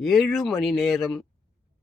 ஏழு மணி நேரம்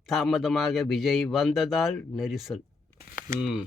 தாமதமாக விஜய் வந்ததால் நெரிசல். ம்.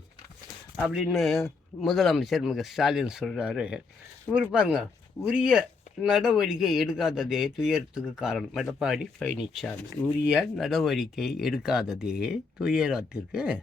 அப்படின்னு முதலமைச்சர் மிக ஸ்டாலின் சொல்கிறாரு இவர் பாருங்க உரிய நடவடிக்கை எடுக்காததே துயரத்துக்கு காரணம். எடப்பாடி பழனிசாமி உரிய நடவடிக்கை எடுக்காததே துயரத்திற்கு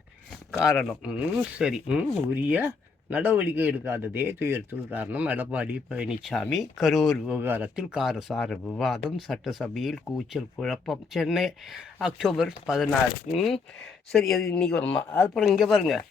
காரணம். ம் சரி. ம் உரிய நடவடிக்கை எடுக்காததே துயரத்தில் காரணம். எடப்பாடி பழனிசாமி கரூர் விவகாரத்தில் காரசார விவாதம். சட்டசபையில் கூச்சல் குழப்பம். சென்னை அக்டோபர் பதினாறு. ம் சரி அது இன்னைக்கு வருமா? அப்புறம் இங்கே பாருங்கள்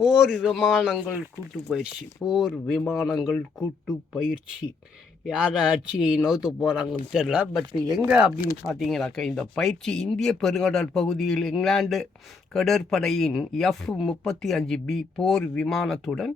போர் விமானங்கள் கூட்டு பயிற்சி. போர் விமானங்கள் கூட்டு பயிற்சி. யார் ஆட்சி நோத்து போகிறாங்கன்னு தெரில பட் எங்கே அப்படின்னு பார்த்தீங்கன்னாக்கா இந்த பயிற்சி இந்திய பெருங்கடல் பகுதியில் இங்கிலாந்து கடற்படையின் எஃப் முப்பத்தி அஞ்சு பி போர் விமானத்துடன்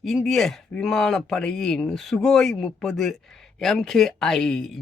இந்திய விமானப்படையின் சுகோய் முப்பது எம்கேஐ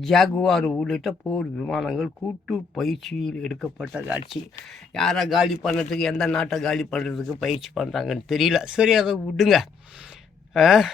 ஜாகுவார் உள்ளிட்ட போர் விமானங்கள் கூட்டு பயிற்சியில் எடுக்கப்பட்ட காட்சி யாரை காலி பண்ணுறதுக்கு எந்த நாட்டை காலி பண்ணுறதுக்கு பயிற்சி பண்ணுறாங்கன்னு தெரியல. சரி அதை விடுங்க. ஆ?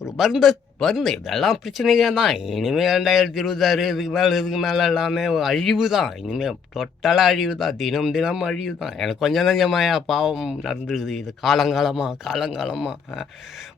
ஒரு மருந்த வந்து இதெல்லாம் பிரச்சனைங்க தான். இனிமேல் ரெண்டாயிரத்தி இருபத்தாறு இதுக்கு மேலே இதுக்கு மேலே எல்லாமே அழிவு தான். இனிமேல் டோட்டலாக அழிவு தான். தினம் தினம் அழிவு தான். எனக்கு கொஞ்சம் கொஞ்சமாயா பாவம் நடந்துருக்குது. இது காலங்காலமாக காலங்காலமாக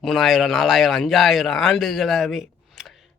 மூணாயிரம் நாலாயிரம் அஞ்சாயிரம் ஆண்டுகளாகவே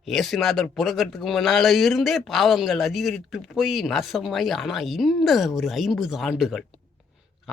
இயேசுநாதர் புறக்கிறதுக்கு முன்னால் இருந்தே பாவங்கள் அதிகரித்து போய் நாசமாகி ஆனால் இந்த ஒரு ஐம்பது ஆண்டுகள்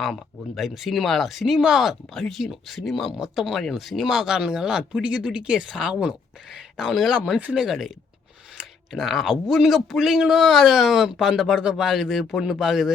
ஆமாம் இந்த சினிமாவில் சினிமா அழிக்கணும். சினிமா மொத்தமாக அழியணும். சினிமாக்காரனுங்கெல்லாம் துடிக்க துடிக்க சாகணும் அவனுங்கெல்லாம் மனுஷனே கிடையாது. ஏன்னா அவனுங்க பிள்ளைங்களும் அதை இப்போ அந்த படத்தை பார்க்குது பொண்ணு பார்க்குது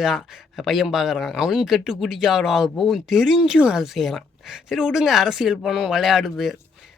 பையன் பார்க்குறான் அவனும் கெட்டு குடிச்சாடும் அவர் போகும் தெரிஞ்சும் அதை செய்கிறான் சரி விடுங்க. அரசியல் பணம் விளையாடுது.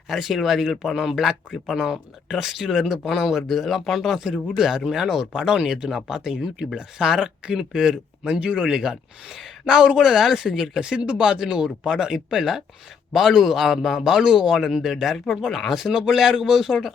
அரசியல்வாதிகள் பணம் பிளாக் பணம் ட்ரஸ்ட்டிலேருந்து பணம் வருது. எல்லாம் பண்ணுறான் சரி விடு. அருமையான ஒரு படம் நேற்று நான் பார்த்தேன் யூடியூப்பில் சரக்குன்னு பேர். மஞ்சூர் அலிகான். நான் அவர் கூட வேலை செஞ்சுருக்கேன். சிந்து பாத்துன்னு ஒரு படம். இப்போ இல்லை. பாலு பாலு ஆனந்த் டைரக்ட் பண்ண நான் சின்ன பிள்ளையாக இருக்கும்போது சொல்கிறேன்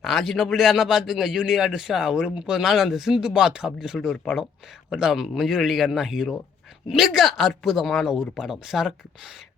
நான் சின்ன பிள்ளையாருன்னா பார்த்துங்க ஜூனியர் ஆர்டிஸ்டாக ஒரு முப்பது நாள் அந்த சிந்து பாத் அப்படின்னு சொல்லிட்டு ஒரு படம். தான் மஞ்சூர் அலிகான் தான் ஹீரோ மிக அற்புதமான ஒரு படம் சரக்கு.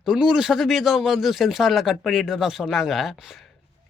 தொண்ணூறு சதவீதம் வந்து சென்சாரில் கட் பண்ணிட்டு தான் சொன்னாங்க.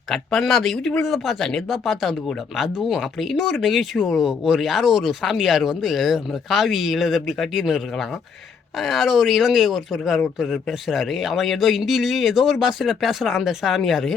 கட் பண்ணால் அதை யூடியூப்பில் தான் பார்த்தேன் நேற்று தான் பார்த்தேன் அது கூட. அதுவும் அப்புறம் இன்னொரு நிகழ்ச்சி ஒரு- யாரோ ஒரு சாமியார் வந்து நம்ம காவி இழுது அப்படி கட்டின்னு இருக்கலாம். யாரோ ஒரு இலங்கை ஒருத்தருக்கார் ஒருத்தர் பேசுகிறாரு அவன் ஏதோ ஹிந்திலேயே ஏதோ ஒரு பாஷையில் பேசுகிறான் அந்த சாமியார்.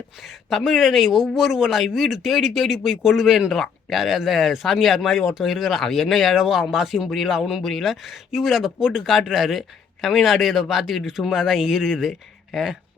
தமிழனை ஒவ்வொருவனாய் வீடு தேடி தேடி போய் கொள்ளுவேன்றான் யார் அந்த சாமியார் மாதிரி ஒருத்தன் இருக்கிறான். அவன் என்ன இழவோ அவன் பாசியும் புரியல அவனும் புரியல. இவர் அதை போட்டு காட்டுறாரு. தமிழ்நாடு இதை பார்த்துக்கிட்டு சும்மா தான் இருக்குது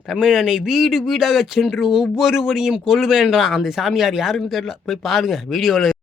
தமிழனை வீடு வீடாக சென்று ஒவ்வொருவனையும் கொள்வேன்றான் அந்த சாமியார் யாருன்னு தெரியல. போய் பாருங்கள் வீடியோவில்